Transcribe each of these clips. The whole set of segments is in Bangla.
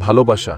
ভালোবাসা,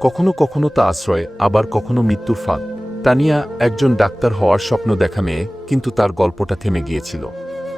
কখনো কখনো তা আশ্রয়, আবার কখনো মৃত্যুর ফাঁদ। তানিয়া একজন ডাক্তার হওয়ার স্বপ্ন দেখা মেয়ে, কিন্তু তার গল্পটা থেমে গিয়েছিল।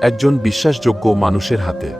একজন বিশ্বাসযোগ্য মানুষের হাতে।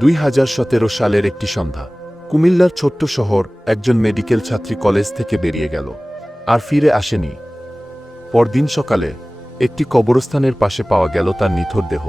দুই হাজার সতেরো সালের একটি সন্ধ্যা। কুমিল্লার ছোট্ট শহর একজন মেডিকেল ছাত্রী কলেজ থেকে বেরিয়ে গেল। আর ফিরে আসেনি। পরদিন সকালে একটি কবরস্থানের পাশে পাওয়া গেল তার নিথর দেহ।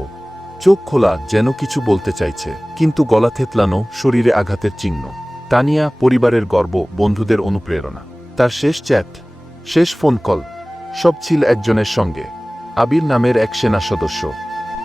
চোখ খোলা যেন কিছু বলতে চাইছে, কিন্তু গলা থেতলানো, শরীরে আঘাতের চিহ্ন। তানিয়া পরিবারের গর্ব, বন্ধুদের অনুপ্রেরণা। তার শেষ চ্যাট, শেষ ফোন কল, সব ছিল একজনের সঙ্গে। আবির নামের এক সেনা সদস্য।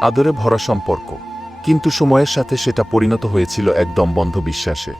আদরে ভরা সম্পর্ক। কিন্তু সময়ের সাথে সেটা পরিণত হয়েছিল একদম বন্ধ বিশ্বাসে।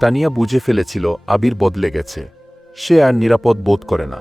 তানিয়া বুঝে ফেলেছিল, আবির বদলে গেছে। সে আর নিরাপদ বোধ করে না।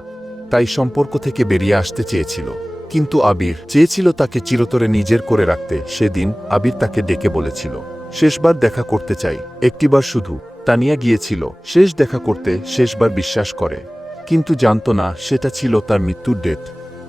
তাই সম্পর্ক থেকে বেরিয়ে আসতে চেয়েছিল। কিন্তু আবির চেয়েছিল তাকে চিরতরে নিজের করে রাখতে। সেদিন আবির তাকে ডেকে বলেছিল, শেষবার দেখা করতে চাই। একটিবার শুধু। তানিয়া গিয়েছিল, শেষ দেখা করতে শেষবার বিশ্বাস করে। কিন্তু জানত না, সেটা ছিল তার মৃত্যুর ডেট।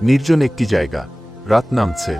নির্জন একটি জায়গা। রাত নামছে।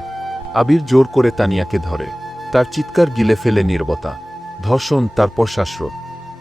আবির জোর করে তানিয়াকে ধরে। তার চিৎকার গিলে ফেলে নির্বতা। ধর্ষণ, তারপর শ্বাসরোধ।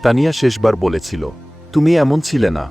তানিয়া শেষবার বলেছিল, তুমি এমন ছিলে না।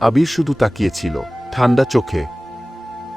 আবির শুধু তাকিয়েছিল, ঠান্ডা চোখে।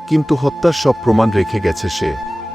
কিন্তু হত্যার সব প্রমাণ রেখে গেছে সে।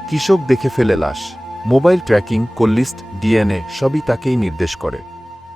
কৃষক দেখে ফেলে লাশ। মোবাইল ট্র্যাকিং কল্লিস্ট ডিএনএ সবই তাকেই নির্দেশ করে।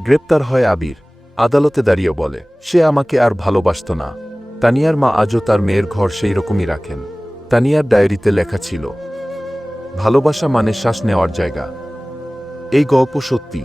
গ্রেপ্তার হয় আবির। আদালতে দাঁড়িয়ে বলে, সে আমাকে আর ভালোবাসত না। তানিয়ার মা আজও তার মেয়ের ঘর সেই রকমই রাখেন। তানিয়ার ডায়েরিতে লেখা ছিল, ভালোবাসা মানে শ্বাস নেওয়ার জায়গা। এই গল্প সত্যি,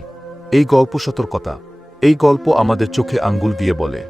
এই গল্প সতর্কতা, এই গল্প আমাদের চোখে আঙ্গুল দিয়ে বলে,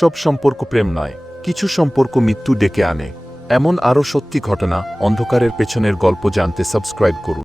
সব সম্পর্ক প্রেম নয়, কিছু সম্পর্ক মৃত্যু ডেকে আনে। এমন আরও সত্যি ঘটনা অন্ধকারের পেছনের গল্প জানতে সাবস্ক্রাইব করুন।